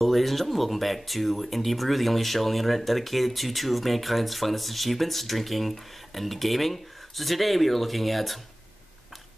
Hello, ladies and gentlemen, welcome back to Indie Brew, the only show on the internet dedicated to two of mankind's finest achievements, drinking and gaming. So today we are looking at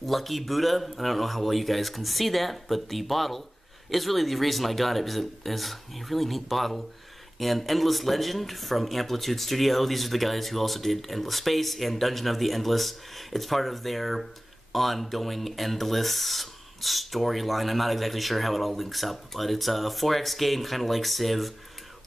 Lucky Buddha. I don't know how well you guys can see that, but the bottle is really the reason I got it, because it is a really neat bottle. And Endless Legend from Amplitude Studio. These are the guys who also did Endless Space and Dungeon of the Endless. It's part of their ongoing Endless storyline. I'm not exactly sure how it all links up, but it's a 4X game, kind of like Civ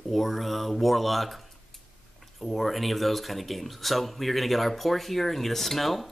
or uh, Warlock or any of those kind of games. So we are going to get our pour here and get a smell.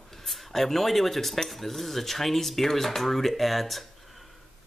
I have no idea what to expect from this. This is a Chinese beer. It was brewed at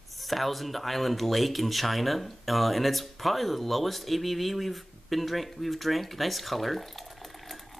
Thousand Island Lake in China, uh, and it's probably the lowest ABV we've been drink we've drank. Nice color,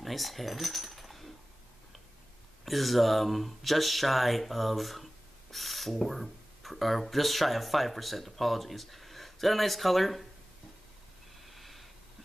nice head. This is um, just shy of four, or just shy of five percent. Apologies. It's got a nice color.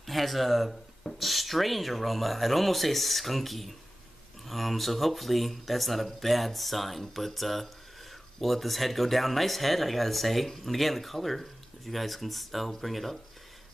Has a strange aroma. I'd almost say skunky. Um, so hopefully that's not a bad sign. But uh, we'll let this head go down. Nice head, I gotta say. And again, the color. If you guys can, I'll bring it up.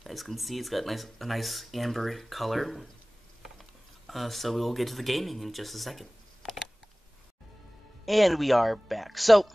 You guys can see it's got nice, a nice amber color. Uh, so we will get to the gaming in just a second. And we are back. So,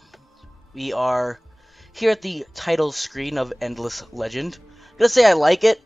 we are here at the title screen of Endless Legend. I'm gonna say I like it.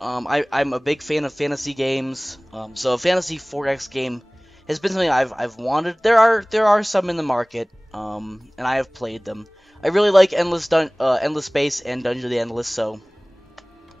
Um, I, am a big fan of fantasy games. Um, so a fantasy 4X game has been something I've, I've wanted. There are there are some in the market, um, and I have played them. I really like Endless Dun uh, Endless Space and Dungeon of the Endless, so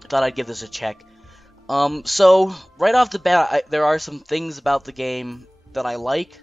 I thought I'd give this a check. Um, so right off the bat, I, there are some things about the game that I like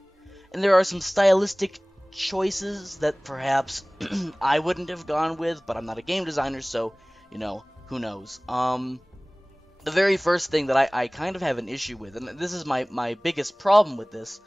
and there are some stylistic choices that perhaps I wouldn't have gone with, but I'm not a game designer, so, you know, who knows. Um, the very first thing that I, I kind of have an issue with, and this is my, my biggest problem with this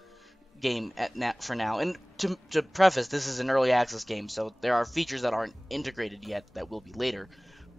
game at nat for now, and to, to preface, this is an early access game, so there are features that aren't integrated yet that will be later.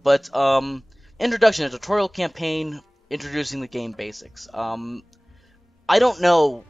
But, um, introduction, a tutorial campaign introducing the game basics. Um, I don't know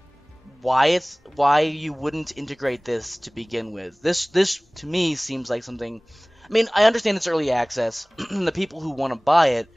why it's why you wouldn't integrate this to begin with. This this to me seems like something. I mean, I understand it's early access. the people who want to buy it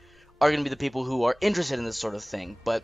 are going to be the people who are interested in this sort of thing. But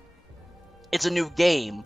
it's a new game.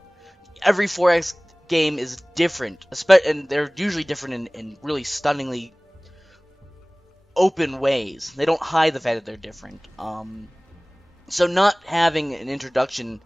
Every 4X game is different, and they're usually different in, in really stunningly open ways. They don't hide the fact that they're different. Um, so not having an introduction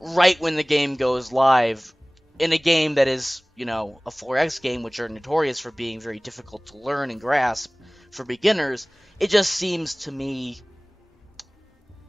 right when the game goes live in a game that is, you know, a 4X game, which are notorious for being very difficult to learn and grasp for beginners, it just seems to me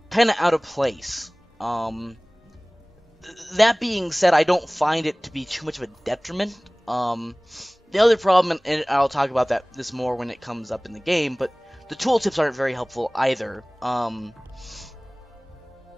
kind of out of place. Um, that being said, I don't find it to be too much of a detriment. Um, the other problem, and I'll talk about that this more when it comes up in the game, but the tooltips aren't very helpful either. Um,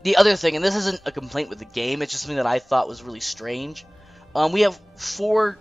the other thing, and this isn't a complaint with the game, it's just something that I thought was really strange. Um, we have four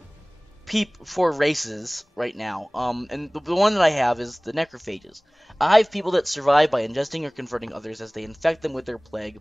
peop four races right now. Um, and the, the one that I have is the necrophages. I have people that survive by ingesting or converting others as they infect them with their plague.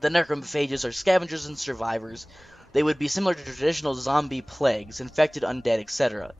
The necrophages are scavengers and survivors. They would be similar to traditional zombie plagues, infected undead, etc.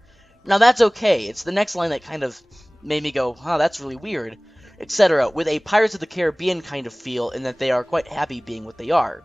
Now that's okay. It's the next line that kind of made me go, huh, that's really weird, etc. With a Pirates of the Caribbean kind of feel in that they are quite happy being what they are.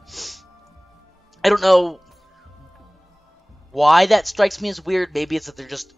I don't know why that strikes me as weird, maybe it's that they're just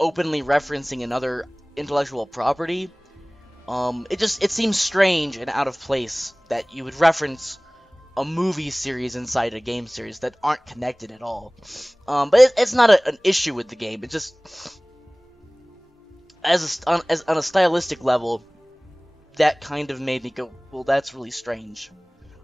openly referencing another intellectual property. Um, it just it seems strange and out of place that you would reference a movie series inside a game series that aren't connected at all. Um, but it, it's not a, an issue with the game. It just as a, on, as on a stylistic level, that kind of made me go, well, that's really strange.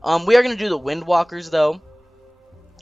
Um, we are going to do the Wild Walkers, though.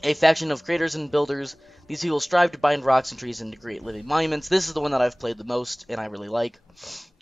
A faction of creators and builders these people strive to bind rocks and trees into great living monuments. This is the one that I've played the most and I really like.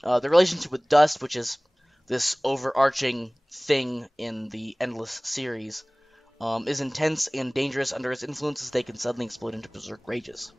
Uh, the relationship with dust, which is this overarching thing in the Endless series, um, is intense and dangerous. Under its influences, they can suddenly explode into berserk rages.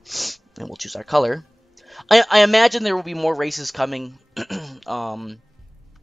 And we'll choose our color. I, I imagine there will be more races coming, um,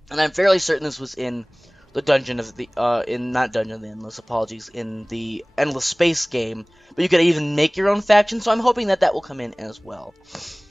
and I'm fairly certain this was in the dungeon of the uh in not dungeon of the endless apologies in the endless space game but you could even make your own faction so i'm hoping that that will come in as well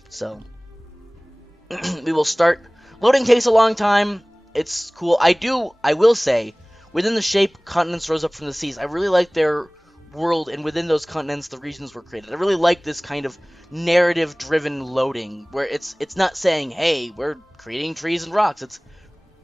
so we will start loading takes a long time it's cool. I do. I will say, within the shape continents rose up from the seas. I really like their world, and within those continents, the regions were created. I really like this kind of narrative-driven loading, where it's it's not saying, "Hey, we're creating trees and rocks." It's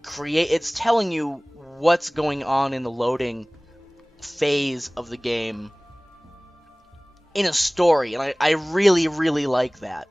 create. It's telling you what's going on in the loading phase of the game in a story, and I, I really really like that.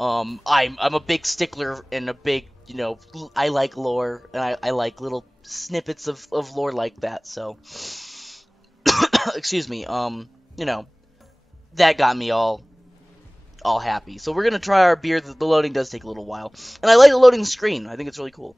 Um, I'm I'm a big stickler and a big you know I like lore and I, I like little snippets of, of lore like that. So excuse me. Um, you know that got me all all happy. So we're gonna try our beer. The loading does take a little while, and I like the loading screen. I think it's really cool.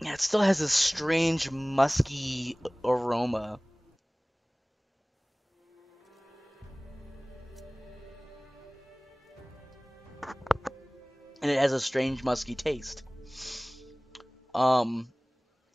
Yeah, it still has a strange musky aroma. and it has a strange musky taste. Um,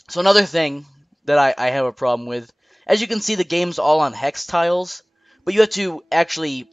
so another thing that I, I have a problem with, as you can see, the game's all on hex tiles, but you have to actually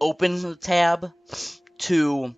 open the tab to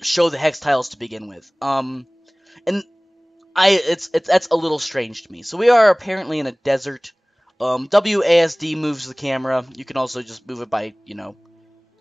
show the hex tiles to begin with. Um, and I it's it's that's a little strange to me. So we are apparently in a desert. Um, WASD moves the camera. You can also just move it by you know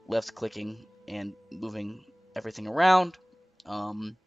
left clicking and moving everything around. Um,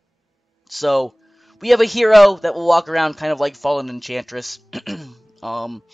so we have a hero that will walk around kind of like Fallen Enchantress. um,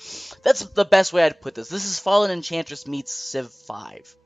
that's the best way I'd put this. This is Fallen Enchantress meets Civ 5.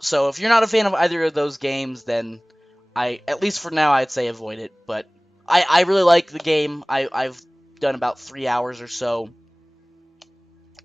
So if you're not a fan of either of those games, then I, at least for now, I'd say avoid it. But I, I really like the game. I, I've done about three hours or so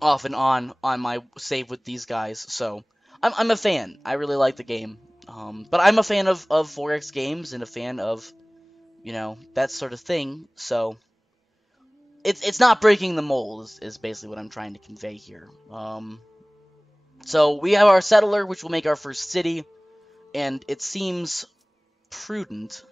off and on on my save with these guys. So I'm, I'm a fan. I really like the game. Um, but I'm a fan of, of 4X games and a fan of, you know, that sort of thing. So it's it's not breaking the mold is, is basically what I'm trying to convey here. Um, so we have our settler, which will make our first city, and it seems prudent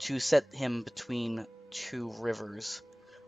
to set him between two rivers.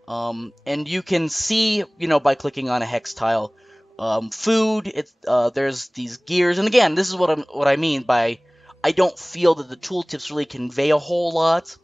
Um, and you can see, you know, by clicking on a hex tile, um, food. It's uh, there's these gears, and again, this is what I'm what I mean by I don't feel that the tooltips really convey a whole lot.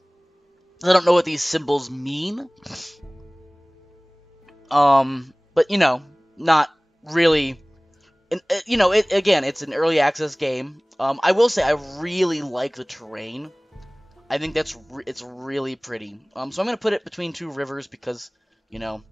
I don't know what these symbols mean. Um, but you know, not really. And, uh, you know, it again, it's an early access game. Um, I will say I really like the terrain. I think that's re it's really pretty. Um, so I'm gonna put it between two rivers because, you know,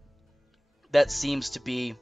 that seems to be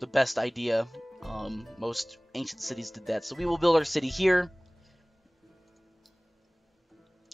the best idea. Um, most ancient cities did that. So we will build our city here.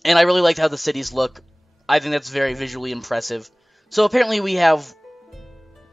And I really liked how the cities look. I think that's very visually impressive. So apparently we have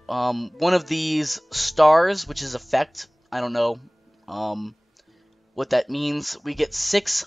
um, one of these stars, which is effect. I don't know um, what that means. We get six.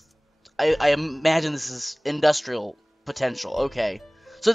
I, I imagine this is industrial potential. Okay. So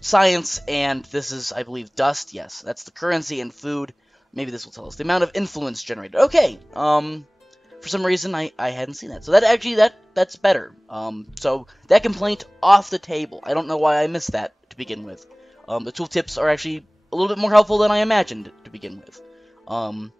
science, and this is, I believe, dust. Yes, that's the currency and food. Maybe this will tell us the amount of influence generated. Okay, um, for some reason I, I hadn't seen that. So that actually, that that's better. Um, so that complaint off the table. I don't know why I missed that to begin with. Um, the tooltips are actually a little bit more helpful than I imagined to begin with. Um,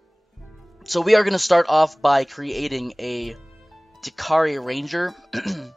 so we are going to start off by creating a Dakari Ranger.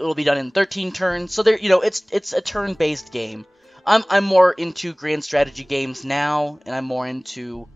it'll be done in 13 turns. So there, you know, it's it's a turn-based game. I'm I'm more into grand strategy games now, and I'm more into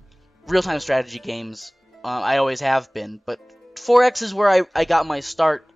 real-time strategy games. Uh, I always have been, but 4X is where I, I got my start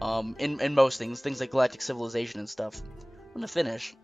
um, in, in most things, things like Galactic Civilization and stuff. I'm gonna finish.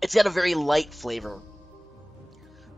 It's got a very light flavor,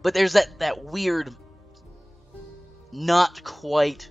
but there's that, that weird not quite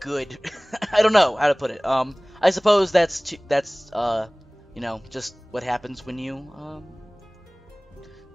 good. I don't know how to put it. Um, I suppose that's too, that's uh, you know, just what happens when you um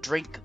drink,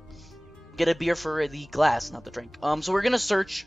get a beer for the glass, not the drink. Um, so we're gonna search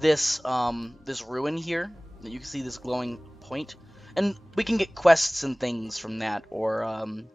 this um this ruin here. You can see this glowing point, and we can get quests and things from that, or um,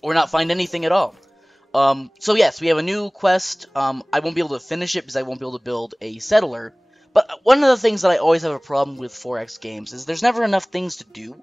or not find anything at all. Um, so yes, we have a new quest. Um, I won't be able to finish it because I won't be able to build a settler. But one of the things that I always have a problem with 4X games is there's never enough things to do.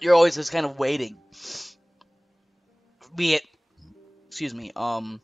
You're always just kind of waiting. Be it, excuse me, um,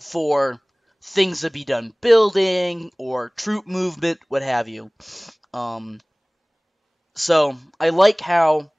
for things to be done building or troop movement, what have you. Um, so I like how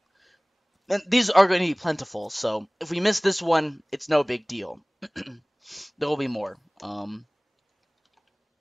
and these are going to be plentiful. So if we miss this one, it's no big deal. there will be more. Um,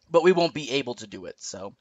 but we won't be able to do it. So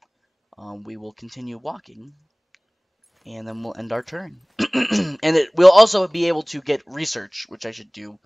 um, we will continue walking, and then we'll end our turn. and it will also be able to get research, which I should do,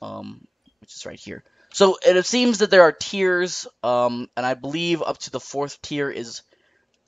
um, which is right here. So it seems that there are tiers, um, and I believe up to the fourth tier is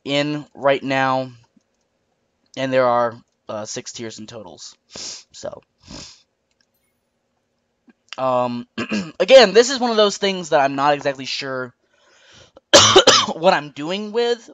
in right now, and there are uh, six tiers in totals. So, um, again, this is one of those things that I'm not exactly sure what I'm doing with.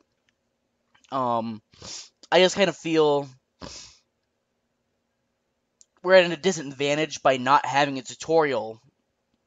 Um, I just kind of feel we're at a disadvantage by not having a tutorial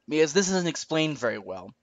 because this isn't explained very well.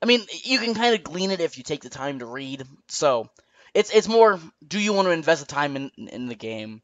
I mean, you can kind of glean it if you take the time to read. So, it's it's more do you want to invest the time in in the game?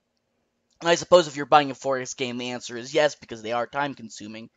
I suppose if you're buying a 4X game, the answer is yes because they are time consuming.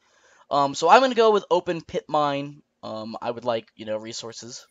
Um, so I'm gonna go with open pit mine. Um, I would like you know resources.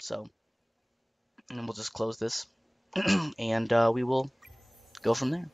So, and we'll just close this, and uh, we will go from there.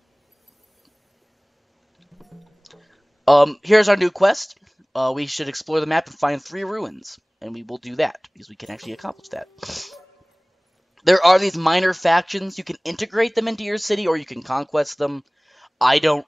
Um, here's our new quest. Uh, we should explore the map and find three ruins, and we will do that because we can actually accomplish that. There are these minor factions. You can integrate them into your city, or you can conquest them. I don't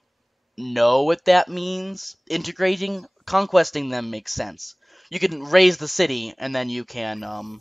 know what that means. Integrating, conquesting them makes sense. You can raise the city, and then you can, um,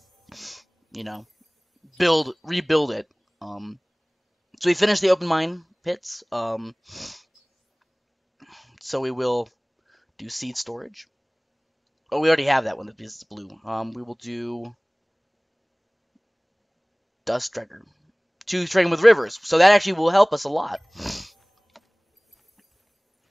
you know, build, rebuild it. Um, so we finished the open mine pits. Um, so we will do seed storage. Oh, we already have that one because it's blue. Um, we will do dust dragon. Two dragon with rivers. So that actually will help us a lot.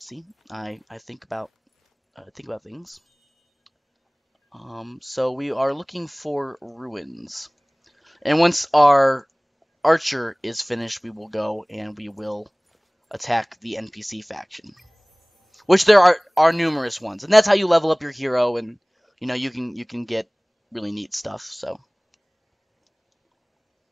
See, I I think about uh, think about things. Um, so we are looking for ruins, and once our archer is finished, we will go and we will attack the NPC faction, which there are are numerous ones, and that's how you level up your hero, and you know you can you can get really neat stuff. So.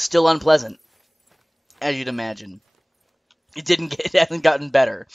Still unpleasant, as you'd imagine. It didn't get, it hasn't gotten better.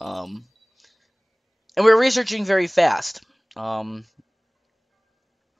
Um, and we're researching very fast. Um,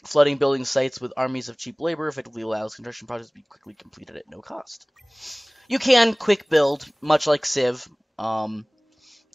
flooding building sites with armies of cheap labor effectively allows construction projects to be quickly completed at no cost. You can quick build, much like Civ. Um,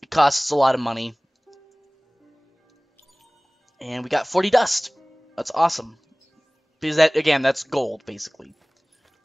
it costs a lot of money. And we got 40 dust. That's awesome. Because that, again, that's gold, basically.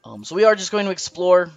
Um, so we are just going to explore.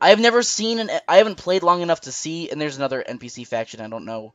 I have never seen an. I haven't played long enough to see, and there's another NPC faction. I don't know.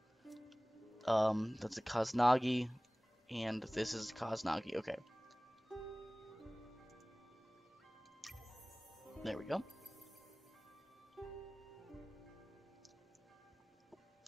Um, that's a Kazanji, and this is Kazanji. Okay. There we go.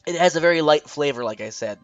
It has a very light flavor, like I said.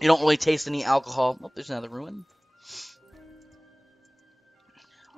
You don't really taste any alcohol. Oh, there's another ruin.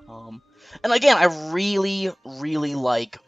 Um, and again, I really, really like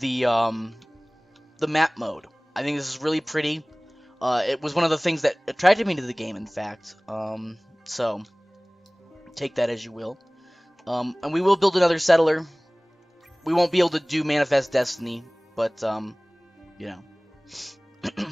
the um, the map mode. I think this is really pretty. Uh, it was one of the things that attracted me to the game, in fact. Um, so, take that as you will. Um, and we will build another settler. We won't be able to do Manifest Destiny, but, um, you know.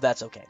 That's okay.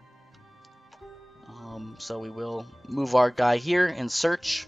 Um, so we will move our guy here and search.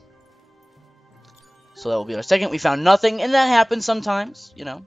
So that will be our second. We found nothing, and that happens sometimes, you know.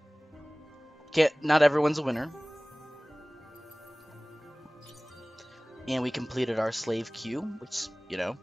Can't, not everyone's a winner. And we completed our slave queue, which, you know.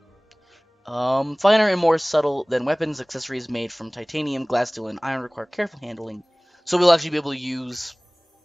Um, finer and more subtle than weapons, accessories made from titanium, glass, steel, and iron require careful handling. So we'll actually be able to use,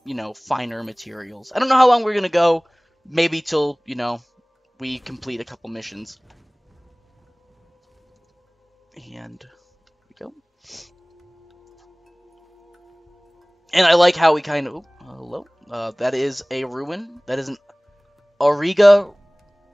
you know, finer materials. I don't know how long we're going to go. Maybe till, you know, we complete a couple missions. And we go. And I like how we kind of... Oh, hello? Uh, that is a ruin. That is an Auriga.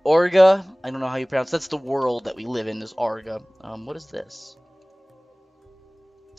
Auriga. I don't know how you pronounce That's the world that we live in, is Auriga. Um, what is this?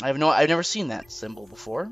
I have no... I've never seen that symbol before.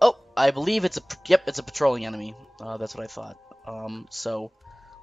Oh, I believe it's a yep, it's a patrolling enemy. Uh, that's what I thought. Um, so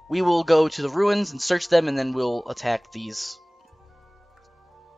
we will go to the ruins and search them, and then we'll attack these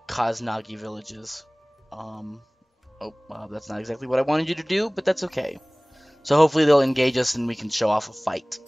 Kazanji villages. Um, oh, that's not exactly what I wanted you to do, but that's okay. So hopefully they'll engage us and we can show off a fight.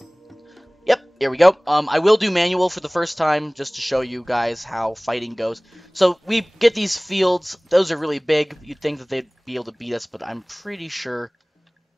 Yep, here we go. Um, I will do manual for the first time just to show you guys how fighting goes. So we get these fields. Those are really big. You'd think that they'd be able to beat us, but I'm pretty sure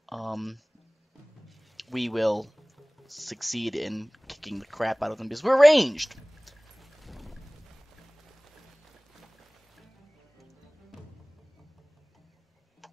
um, we will succeed in kicking the crap out of them because we're ranged.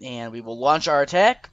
And we will launch our attack.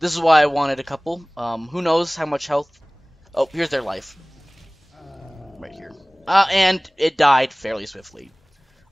This is why I wanted a couple. Um, who knows how much health Oh, here's their life. Right here. Uh, and it died fairly swiftly.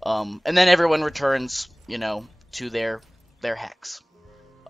Um, and then everyone returns, you know, to their their hex.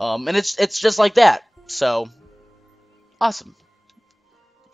Um, and it's it's just like that. So, awesome.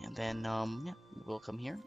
And then, um, yeah, we'll come here.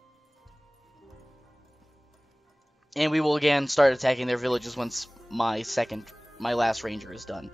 And we will again start attacking their villages once my second, my last ranger is done.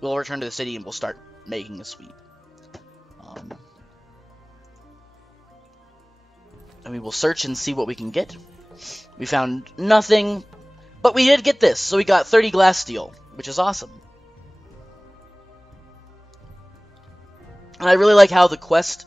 We'll return to the city and we'll start making a sweep. Um, and we will search and see what we can get. We found nothing, but we did get this, so we got 30 glass steel, which is awesome. And I really like how the quest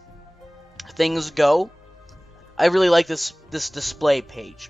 things go. I really like this this display page,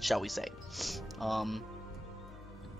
shall we say. Um,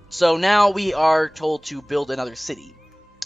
so now we are told to build another city,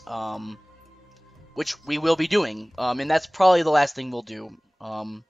um, which we will be doing, um, and that's probably the last thing we'll do. Um,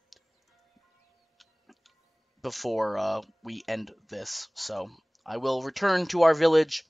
before uh, we end this. So I will return to our village.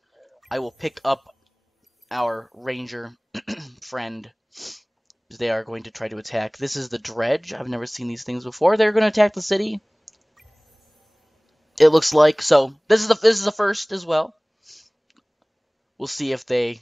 I will pick up our ranger friend. They are going to try to attack. This is the dredge. I've never seen these things before. They're going to attack the city. It looks like so. This is the this is the first as well. We'll see if they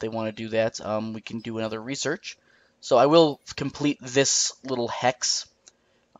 they want to do that. Um, we can do another research. So I will complete this little hex.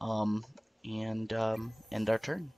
Um, and um, end our turn.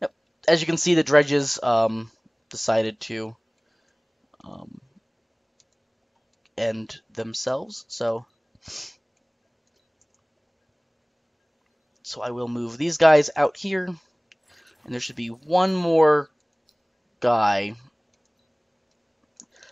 Yep. As you can see, the dredges um, decided to um, end themselves. So, so I will move these guys out here, and there should be one more guy.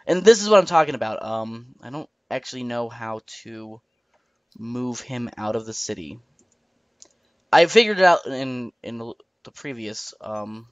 And this is what I'm talking about. Um, I don't actually know how to move him out of the city. I figured it out in in the previous, um,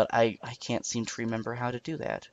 but I I can't seem to remember how to do that.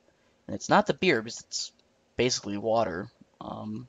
And it's not the beer because it's basically water. Um,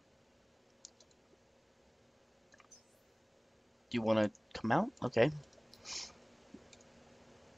do you want to come out? Okay.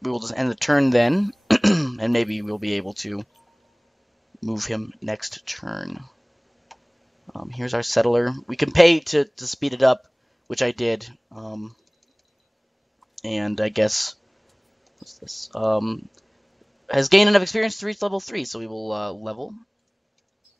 We will just end the turn then, and maybe we'll be able to move him next turn. Um, here's our settler. We can pay to, to speed it up, which I did. Um, and I guess, what's this? Um, has gained enough experience to reach level 3, so we will uh, level.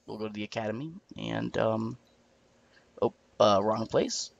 We'll go to the academy, and, um, oh, uh, wrong place.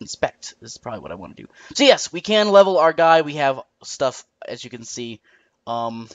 Inspect. This is probably what I want to do. So yes, we can level our guy. We have stuff, as you can see. Um,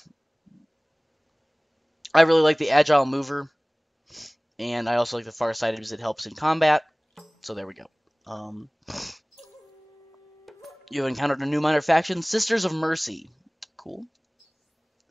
I really like the Agile Mover. And I also like the Farsighted because it helps in combat. So there we go. Um, you have encountered a new minor faction, Sisters of Mercy. Cool.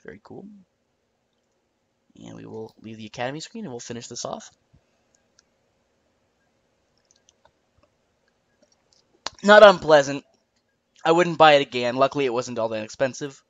Very cool. And we will leave the Academy screen and we'll finish this off. Not unpleasant. I wouldn't buy it again. Luckily, it wasn't all that expensive.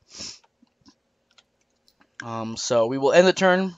Um, so we will end the turn.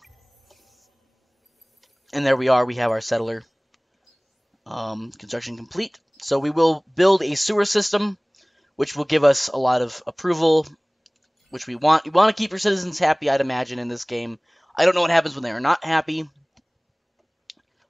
And there we are, we have our settler. Um, construction complete. So we will build a sewer system, which will give us a lot of approval, which we want. You want to keep your citizens happy, I'd imagine, in this game. I don't know what happens when they are not happy.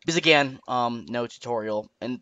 Because again, um, no tutorial. And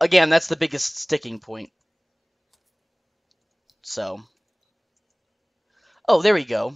again, that's the biggest sticking point. So. Oh, there we go.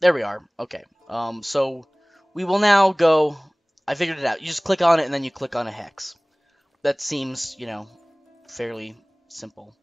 There we are. Okay. Um, so we will now go. I figured it out. You just click on it and then you click on a hex. That seems, you know, fairly simple.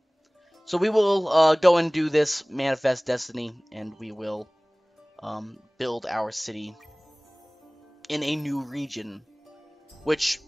So we will uh, go and do this Manifest Destiny, and we will um, build our city in a new region, which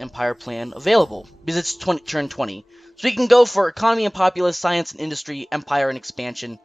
Empire plan available because it's 20, turn 20. So we can go for economy and populace, science and industry, empire and expansion,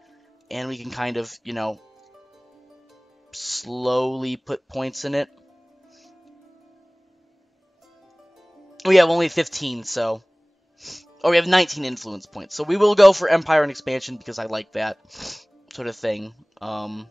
and we can kind of, you know, slowly put points in it. We have only 15, so... Oh, we have 19 influence points. So we will go for empire and expansion because I like that sort of thing. Um,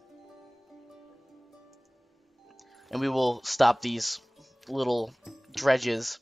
and we will stop these little dredges.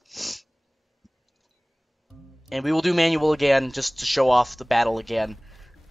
And we will do manual again, just to show off the battle again.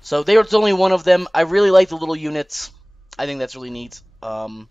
So there's only one of them. I really like the little units. I think that's really neat. Um,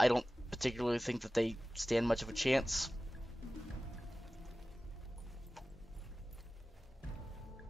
I don't particularly think that they stand much of a chance.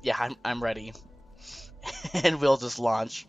Yeah, I'm, I'm ready. and we'll just launch.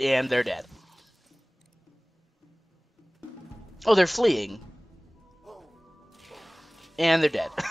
And they're dead. Oh, they're fleeing. And they're dead.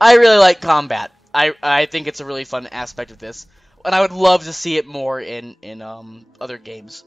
I really like combat. I I think it's a really fun aspect of this, and I would love to see it more in in um other games.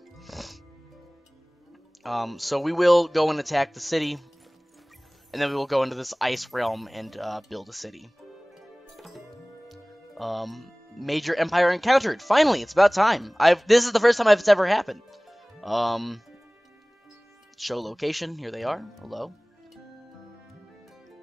Um, so we will go and attack the city, and then we will go into this ice realm and uh, build a city. Um, major empire encountered. Finally, it's about time. I've this is the first time it's ever happened. Um, show location. Here they are. Hello.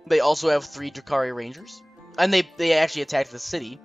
They also have three Drukhari Rangers. And they, they actually attacked the city.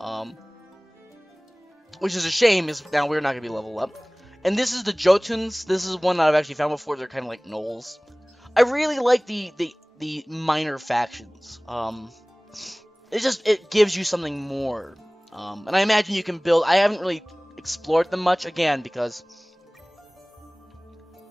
Um, which is a shame, is now we're not to be level up. And this is the Jotuns. This is one that I've actually found before. They're kind of like gnolls. I really like the, the, the minor factions. Um, it just, it gives you something more. Um, and I imagine you can build, I haven't really explored them much, again, because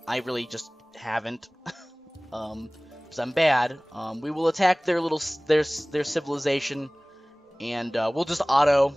I really just haven't. um, because I'm bad. Um, we will attack their little their their civilization, and uh, we'll just auto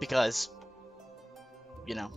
because you know.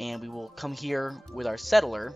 And we will come here with our settler,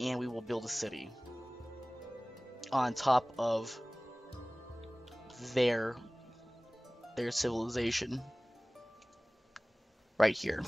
and we will build a city on top of their their civilization right here.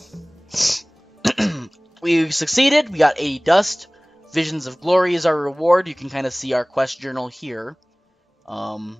we succeeded. We got 80 dust. Visions of Glory is our reward. You can kind of see our quest journal here. Um,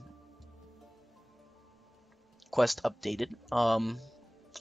quest updated. Um,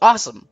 awesome.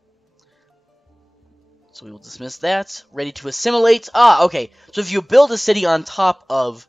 So we will dismiss that. Ready to assimilate. Ah, okay. So if you build a city on top of...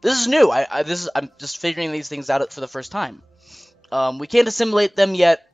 This is new. I, I this is I'm just figuring these things out for the first time. Um, we can't assimilate them yet.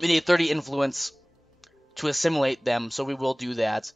We need 30 influence to assimilate them, so we will do that.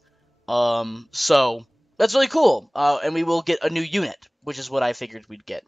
Um, so that's really cool. Uh, and we will get a new unit, which is what I figured we'd get.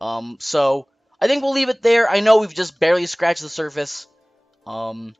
Um, so I think we'll leave it there. I know we've just barely scratched the surface. Um,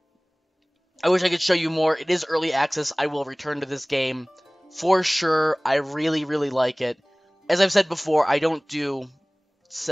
I wish I could show you more. It is early access. I will return to this game for sure. I really, really like it. As I've said before, I don't do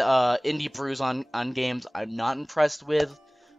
uh, indie brews on, on games I'm not impressed with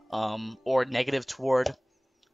um, or negative toward.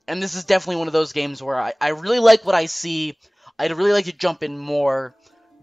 And this is definitely one of those games where I, I really like what I see. I'd really like to jump in more,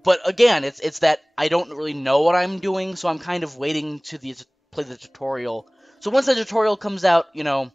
but again, it's it's that I don't really know what I'm doing, so I'm kind of waiting to the play the tutorial. So once the tutorial comes out, you know,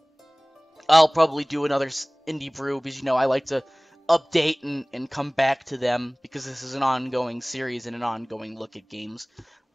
I'll probably do another indie brew because you know I like to update and, and come back to them because this is an ongoing series and an ongoing look at games.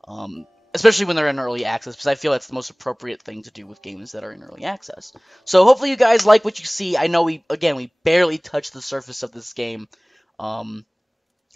Um, especially when they're in early access, because I feel that's the most appropriate thing to do with games that are in early access. So hopefully you guys like what you see. I know we, again, we barely touched the surface of this game. Um,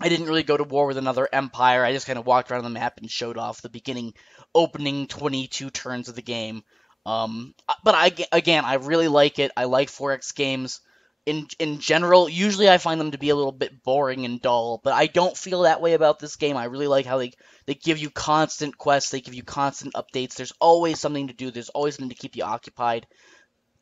I didn't really go to war with another empire. I just kind of walked around the map and showed off the beginning, opening 22 turns of the game. Um, but I, again, I really like it. I like 4X games in in general. Usually, I find them to be a little bit boring and dull, but I don't feel that way about this game. I really like how they they give you constant quests. They give you constant updates. There's always something to do. There's always something to keep you occupied.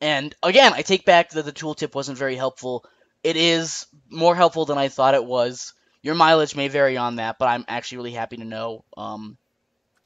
And again, I take back that the tooltip wasn't very helpful it is more helpful than I thought it was. Your mileage may vary on that, but I'm actually really happy to know um,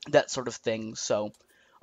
that sort of thing. So,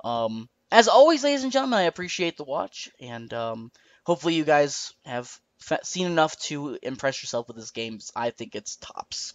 um, as always, ladies and gentlemen, I appreciate the watch, and um, hopefully you guys have seen enough to impress yourself with this game, I think it's tops.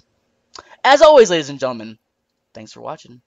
As always, ladies and gentlemen, thanks for watching.